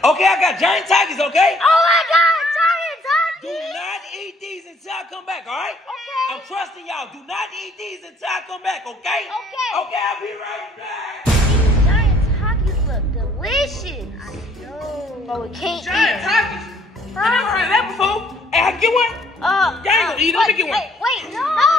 Okay, I got giant Takis, okay? Oh my God, giant tigers! Do not eat these until I come back, all right? Okay. I'm trusting y'all. Do not eat these until I come back, okay? Okay. Okay, I'll be right back. These giant Takis look delicious. I know. But we can't Giant eat. Takis? I never heard of that before. Hey, I get one? Uh, Y'all ain't gonna eat it. Let me get one. Wait, wait, no. No,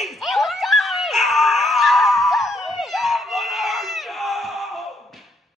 Hey!